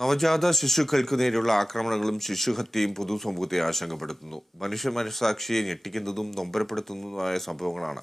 നവജാത ശിശുക്കൾക്ക് നേരെയുള്ള ആക്രമണങ്ങളും ശിശുഹത്യയും പൊതുസമൂഹത്തെ ആശങ്കപ്പെടുത്തുന്നു. മനുഷ്യ മനസാക്ഷിയെ ഞെട്ടിക്കുന്നതും നൊമ്പരപ്പെടുത്തുന്നതുമായ സംഭവങ്ങളാണ്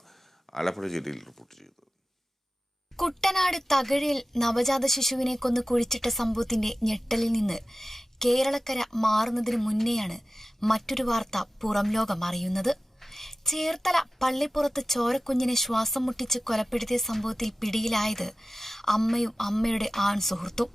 ആലപ്പുഴ ജില്ലയിൽ റിപ്പോർട്ട് ചെയ്തത്. കുട്ടനാട് തകഴിൽ നവജാത ശിശുവിനെ കൊന്ന് കുഴിച്ചിട്ട സംഭവത്തിന്റെ ഞെട്ടലിൽ നിന്ന് കേരളക്കര മാറുന്നതിന് മുന്നെയാണ് മറ്റൊരു വാർത്ത പുറം ലോകം അറിയുന്നത്. ചേർത്തല പള്ളിപ്പുറത്ത് ചോരക്കുഞ്ഞിനെ ശ്വാസം മുട്ടിച്ച് കൊലപ്പെടുത്തിയ സംഭവത്തിൽ പിടിയിലായത് അമ്മയും അമ്മയുടെ ആൺ സുഹൃത്തും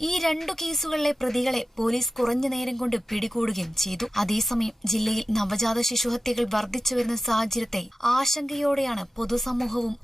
ഈ രണ്ടു കേസുകളിലെ പ്രതികളെ പോലീസ് കുറഞ്ഞ നേരം കൊണ്ട് പിടികൂടുകയും ചെയ്തു. അതേസമയം ജില്ലയിൽ നവജാത ശിശുഹത്യകൾ വർദ്ധിച്ചു വരുന്ന സാഹചര്യത്തെ ആശങ്കയോടെയാണ് പൊതുസമൂഹവും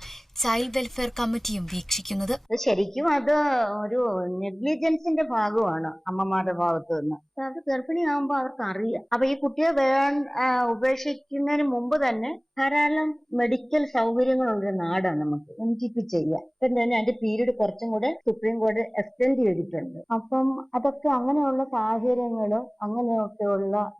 ചൈൽഡ് വെൽഫെയർ കമ്മിറ്റിയും വീക്ഷിക്കുന്നത്. ശരിക്കും അത് ഒരു നെഗ്ലിജൻസിന്റെ ഭാഗമാണ് അമ്മമാരുടെ ഭാഗത്ത് നിന്ന്. അത് ഗർഭിണിയാകുമ്പോൾ അവർക്ക് അറിയാം അപ്പൊ ഈ കുട്ടിയെ വേണ്ട ഉപേക്ഷിക്കുന്നതിന് മുമ്പ് തന്നെ ധാരാളം മെഡിക്കൽ സൗകര്യങ്ങളുള്ള നാടാണ് നമുക്ക് എം ടി പി ചെയ്യാൻ. ഇപ്പം തന്നെ അതിന്റെ പീരീഡ് കുറച്ചും കൂടെ സുപ്രീം കോടതി എക്സ്റ്റെൻഡ് ചെയ്തിട്ടുണ്ട്. അപ്പം അതൊക്കെ അങ്ങനെയുള്ള സാഹചര്യങ്ങളും അങ്ങനെയൊക്കെയുള്ള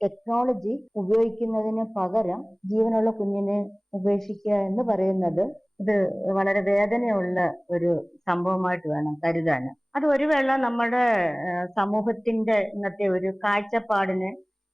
ടെക്നോളജി ഉപയോഗിക്കുന്നതിന് പകരം ജീവനുള്ള കുഞ്ഞിനെ ഉപേക്ഷിക്കുക എന്ന് പറയുന്നത് ഇത് വളരെ വേദനയുള്ള ഒരു സംഭവമായിട്ട് വേണം കരുതാൻ. അത് ഒരു വേള നമ്മുടെ സമൂഹത്തിന്റെ ഇന്നത്തെ ഒരു കാഴ്ചപ്പാടിന്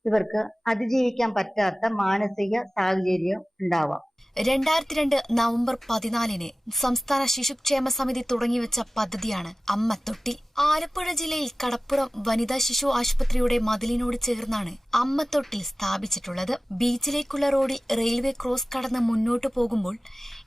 ഇവർക്ക് അതിജീവിക്കാൻ പറ്റാത്ത മാനസിക സാഹചര്യം ഉണ്ടാവാം. രണ്ടായിരത്തി രണ്ട് നവംബർ പതിനാലിന് സംസ്ഥാന ശിശുക്ഷേമ സമിതി തുടങ്ങിവെച്ച പദ്ധതിയാണ് അമ്മ തൊട്ടി ആലപ്പുഴ ജില്ലയിൽ കടപ്പുറം വനിതാ ശിശു ആശുപത്രിയുടെ മതിലിനോട് ചേർന്നാണ് അമ്മ തൊട്ടിൽ സ്ഥാപിച്ചിട്ടുള്ളത്. ബീച്ചിലേക്കുള്ള റോഡിൽ റെയിൽവേ ക്രോസ് കടന്ന് മുന്നോട്ടു പോകുമ്പോൾ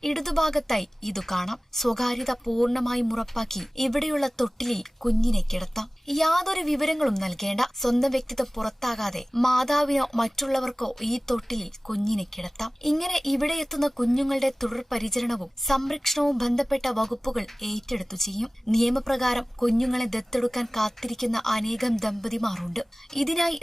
ഇടതുഭാഗത്തായി ഇതു കാണാം. സ്വകാര്യത പൂർണമായും ഉറപ്പാക്കി ഇവിടെയുള്ള തൊട്ടിലിൽ കുഞ്ഞിനെ കിടത്താം. യാതൊരു വിവരങ്ങളും നൽകേണ്ട. സ്വന്തം വ്യക്തിത്വം പുറത്താകാതെ മാതാവിനോ മറ്റുള്ളവർക്കോ ഈ തൊട്ടിൽ കുഞ്ഞിനെ കിടത്താം. ഇങ്ങനെ ഇവിടെ എത്തുന്ന കുഞ്ഞുങ്ങളുടെ തുടർ പരിചരണവും സംരക്ഷണവും ബന്ധപ്പെട്ട വകുപ്പുകൾ ഏറ്റെടുത്തു ചെയ്യും. നിയമപ്രകാരം കുഞ്ഞുങ്ങളെ ദത്തെടുക്കാൻ കാത്തിരിക്കുന്ന അനേകം ദമ്പതിമാരുണ്ട്. ഇതിനായി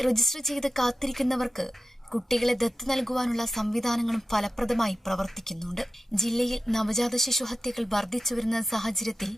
രജിസ്റ്റർ ചെയ്ത് കാത്തിരിക്കുന്നവർക്ക് കുട്ടികളെ ദത്ത് നൽകുവാനുള്ള സംവിധാനങ്ങളും ഫലപ്രദമായി പ്രവർത്തിക്കുന്നുണ്ട്. ജില്ലയിൽ നവജാത ശിശുഹത്യകൾ വർദ്ധിച്ചു വരുന്ന സാഹചര്യത്തിൽ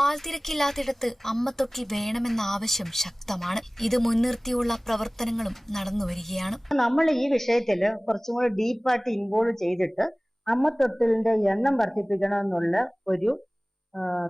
ആൾത്തിരക്കില്ലാത്തിടത്ത് അമ്മത്തൊട്ടിൽ വേണമെന്ന ആവശ്യം ശക്തമാണ്. ഇത് മുൻനിർത്തിയുള്ള പ്രവർത്തനങ്ങളും നടന്നു വരികയാണ്. നമ്മൾ ഈ വിഷയത്തിൽ കുറച്ചും കൂടെ ഡീപ്പായിട്ട് ഇൻവോൾവ് ചെയ്തിട്ട് അമ്മത്തൊട്ടിലിന്റെ എണ്ണം വർദ്ധിപ്പിക്കണമെന്നുള്ള ഒരു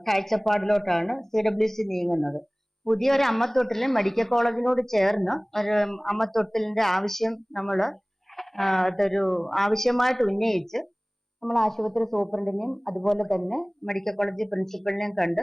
കാഴ്ചപ്പാടിലോട്ടാണ് സി ഡബ്ല്യു സി നീങ്ങുന്നത്. പുതിയൊരു അമ്മത്തൊട്ടിൽ മെഡിക്കൽ കോളേജിനോട് ചേർന്ന് ഒരു അമ്മത്തൊട്ടിലിന്റെ ആവശ്യം നമ്മൾ അതൊരു ആവശ്യമായിട്ട് ഉന്നയിച്ച് നമ്മൾ ആശുപത്രി സൂപ്രണ്ടിനെയും അതുപോലെ തന്നെ മെഡിക്കൽ കോളേജ് പ്രിൻസിപ്പലിനെയും കണ്ട്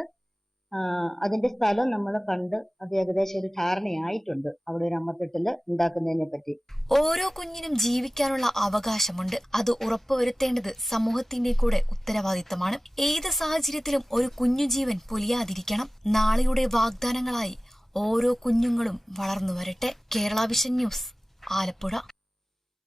അതിന്റെ സ്ഥലം നമ്മൾ കണ്ട് അത് ഏകദേശം ഒരു ധാരണയായിട്ടുണ്ട്. അവിടെ ഒരു അമ്മത്തൊട്ടിൽ ഉണ്ടാക്കുന്നതിനെ പറ്റി. ഓരോ കുഞ്ഞിനും ജീവിക്കാനുള്ള അവകാശമുണ്ട്. അത് ഉറപ്പുവരുത്തേണ്ടത് സമൂഹത്തിന്റെ കൂടെ ഉത്തരവാദിത്തമാണ്. ഏത് സാഹചര്യത്തിലും ഒരു കുഞ്ഞു ജീവൻ പൊലിയാതിരിക്കണം. നാളെയുടെ വാഗ്ദാനങ്ങളായി ഓരോ കുഞ്ഞുങ്ങളും വളർന്നു വരട്ടെ. Kerala vision news Alappuzha.